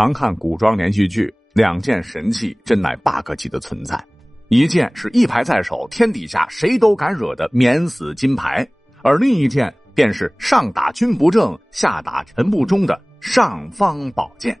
常看古装连续剧，两件神器真乃 bug 级的存在。一件是一牌在手，天底下谁都敢惹的免死金牌，而另一件便是上打君不正，下打臣不忠的尚方宝剑。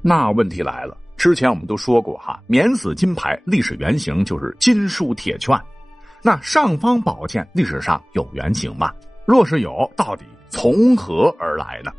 那问题来了，之前我们都说过哈，免死金牌历史原型就是金书铁券。那尚方宝剑历史上有原型吗？若是有，到底从何而来呢？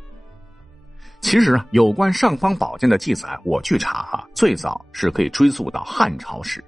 其实啊，有关尚方宝剑的记载，我去查哈，最早是可以追溯到汉朝时。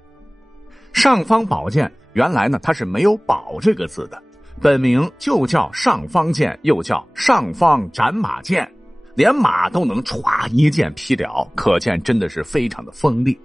尚方宝剑原来呢，它是没有“宝”这个字的，本名就叫尚方剑，又叫尚方斩马剑，连马都能歘一剑劈了，可见真的是非常的锋利。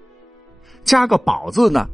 加个“宝”字呢，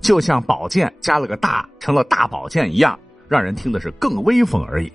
就像宝剑加了个“大”，成了大宝剑一样，让人听的是更威风而已。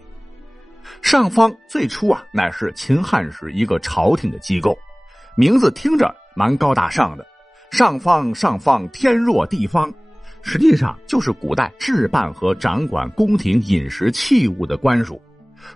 上方最初啊，乃是秦汉时一个朝廷的机构，名字听着蛮高大上的。上方上方，天若地方，实际上就是古代置办和掌管宫廷饮食器物的官署。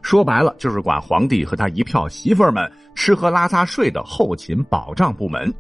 说白了，就是管皇帝和他一票媳妇儿们吃喝拉撒睡的后勤保障部门。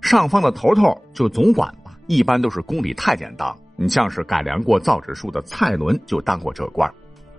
上方的头头就总管吧，一般都是宫里太监当。你像是改良过造纸术的蔡伦就当过这官。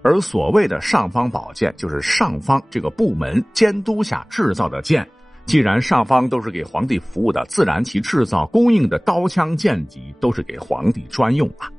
而所谓的尚方宝剑，就是上方这个部门监督下制造的剑。既然上方都是给皇帝服务的，自然其制造供应的刀枪剑戟都是给皇帝专用啊。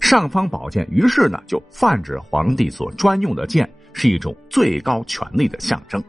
尚方宝剑于是呢就泛指皇帝所专用的剑，是一种最高权力的象征。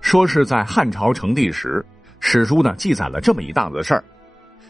说是在汉朝成帝时，史书呢记载了这么一档子事儿。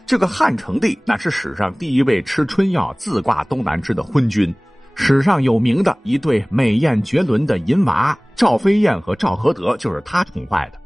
这个汉成帝乃是史上第一位吃春药自挂东南枝的昏君。史上有名的一对美艳绝伦的淫娃赵飞燕和赵合德，就是他宠坏的。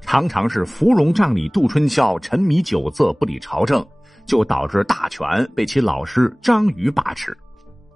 常常是芙蓉帐里度春宵，沉迷酒色不理朝政，就导致大权被其老师张宇把持。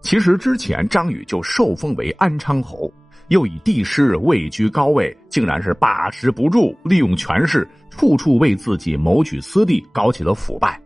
其实之前张宇就受封为安昌侯，又以帝师位居高位，竟然是把持不住，利用权势，处处为自己谋取私利，搞起了腐败，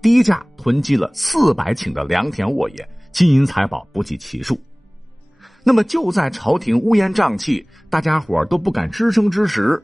低价囤积了四百顷的良田沃野。金银财宝不计其数，那么就在朝廷乌烟瘴气、大家伙都不敢吱声之时，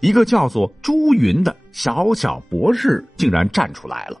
一个叫做朱云的小小博士竟然站出来了，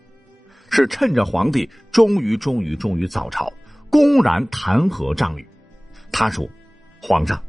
是趁着皇帝终于、终于、终于早朝，公然弹劾张宇。他说：“皇上，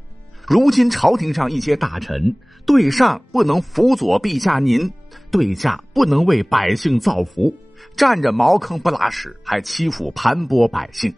如今朝廷上一些大臣对上不能辅佐陛下您，对下不能为百姓造福。”占着茅坑不拉屎，还欺负盘剥百姓。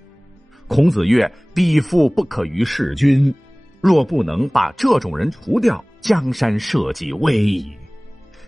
孔子曰：“彼夫不可于弑君，若不能把这种人除掉，江山社稷危矣。”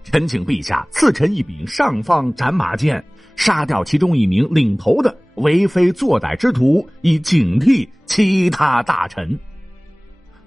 臣请陛下赐臣一柄尚方斩马剑，杀掉其中一名领头的为非作歹之徒，以警惕其他大臣。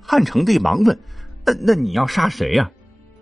汉成帝忙问：“那那你要杀谁呀？”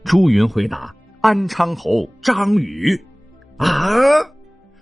朱云回答：“安昌侯张宇。”啊！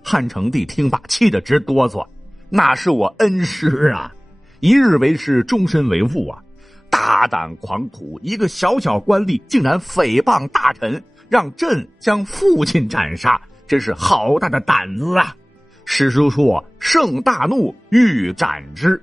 汉成帝听罢，气得直哆嗦。那是我恩师啊，一日为师，终身为父啊！大胆狂徒，一个小小官吏竟然诽谤大臣，让朕将父亲斩杀，真是好大的胆子啊！史书说：“盛大怒，欲斩之。”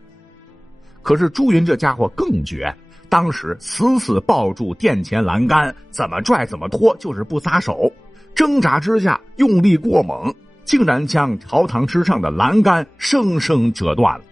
可是朱云这家伙更绝，当时死死抱住殿前栏杆，怎么拽怎么拖，就是不撒手。挣扎之下，用力过猛。竟然将朝堂之上的栏杆生生折断了，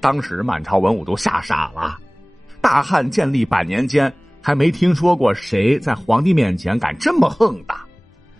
当时满朝文武都吓傻了。大汉建立百年间，还没听说过谁在皇帝面前敢这么横的。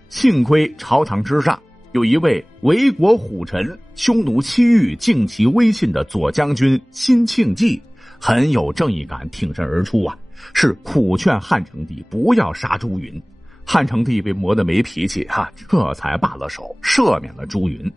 幸亏朝堂之上有一位为国虎臣、匈奴西域敬其威信的左将军辛庆忌，很有正义感，挺身而出啊，是苦劝汉成帝不要杀朱云。汉成帝被磨得没脾气哈，这才罢了手，赦免了朱云。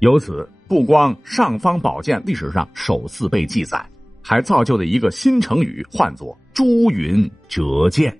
由此，不光尚方宝剑历史上首次被记载，还造就了一个新成语，唤作“朱云折剑”。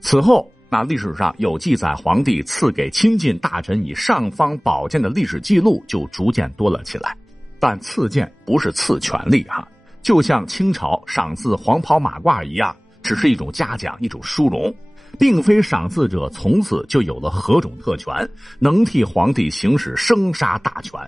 此后，那历史上有记载皇帝赐给亲近大臣以尚方宝剑的历史记录就逐渐多了起来。但赐剑不是赐权力哈，就像清朝赏赐黄袍马褂一样，只是一种嘉奖，一种殊荣。并非赏赐者从此就有了何种特权，能替皇帝行使生杀大权。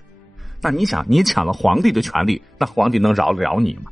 那你想，你抢了皇帝的权利，那皇帝能饶得了你吗？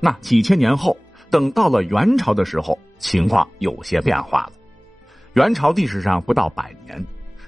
那几千年后，等到了元朝的时候，情况有些变化了。元朝历史上不到百年，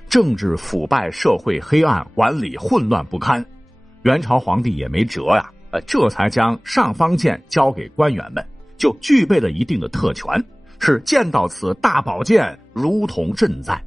政治腐败，社会黑暗，管理混乱不堪。元朝皇帝也没辙呀，呃，这才将尚方剑交给官员们，就具备了一定的特权，是见到此大宝剑如同震在。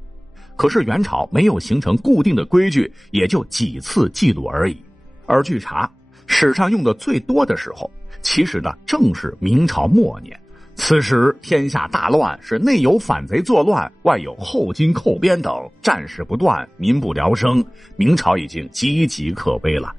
可是元朝没有形成固定的规矩，也就几次记录而已。而据查，史上用的最多的时候，其实呢正是明朝末年。此时天下大乱，是内有反贼作乱，外有后金寇边等，战事不断，民不聊生。明朝已经岌岌可危了。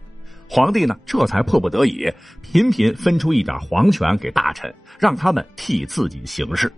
皇帝呢，这才迫不得已，频频分出一点皇权给大臣，让他们替自己行事。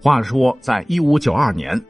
话说，在一五九二年，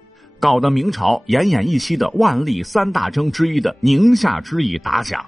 搞得明朝奄奄一息的万历三大征之一的宁夏之役打响。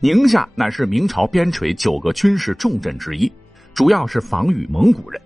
宁夏乃是明朝边陲九个军事重镇之一。主要是防御蒙古人，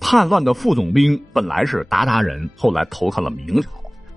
叛乱的副总兵本来是鞑靼人，后来投靠了明朝，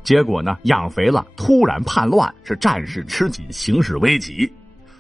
结果呢养肥了，突然叛乱，是战事吃紧，形势危急。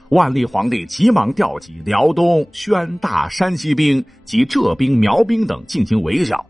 万历皇帝急忙调集辽东、宣大、山西兵及浙兵、苗兵等进行围剿。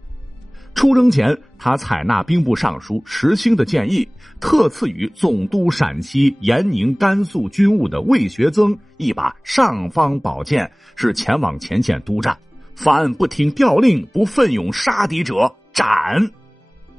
出征前，他采纳兵部尚书石兴的建议，特赐予总督陕西、延宁、甘肃军务的魏学增一把尚方宝剑，是前往前线督战。凡不听调令、不奋勇杀敌者，斩。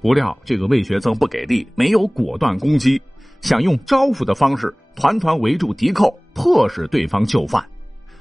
不料这个魏学增不给力，没有果断攻击，想用招抚的方式团团围住敌寇，迫使对方就范。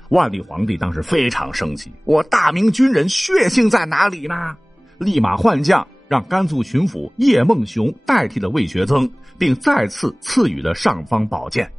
万历皇帝当时非常生气，我大明军人血性在哪里呢？立马换将，让甘肃巡抚叶梦熊代替了魏学增，并再次赐予了尚方宝剑。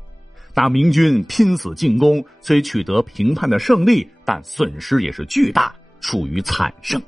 大明军拼死进攻，虽取得平叛的胜利，但损失也是巨大，属于惨胜。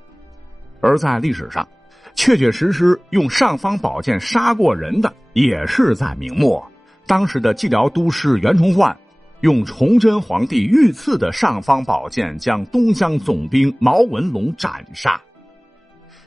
而在历史上，确确实实用尚方宝剑杀过人的，也是在明末。当时的蓟辽都师袁崇焕，用崇祯皇帝御赐的尚方宝剑，将东江总兵毛文龙斩杀。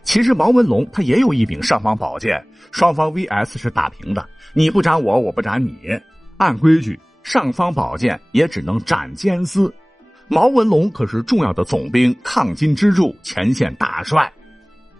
其实毛文龙他也有一柄尚方宝剑，双方 VS 是打平的，你不斩我，我不斩你。按规矩，尚方宝剑也只能斩奸私。毛文龙可是重要的总兵，抗金支柱，前线大帅。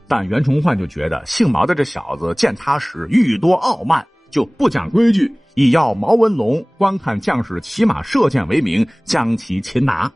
但袁崇焕就觉得姓毛的这小子见他时欲多傲慢，就不讲规矩，以要毛文龙观看将士骑马射箭为名，将其擒拿。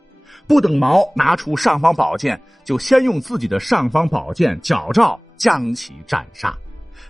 不等毛拿出尚方宝剑，就先用自己的尚方宝剑矫诏将其斩杀。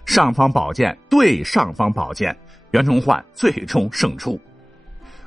尚方宝剑对尚方宝剑，袁崇焕最终胜出。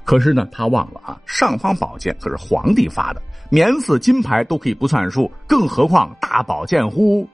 可是呢，他忘了啊，尚方宝剑可是皇帝发的，免死金牌都可以不算数，更何况大宝剑乎？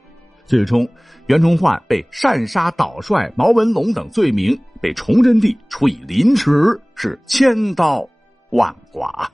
最终，袁崇焕被擅杀倒帅毛文龙等罪名，被崇祯帝处以凌迟，是千刀万剐。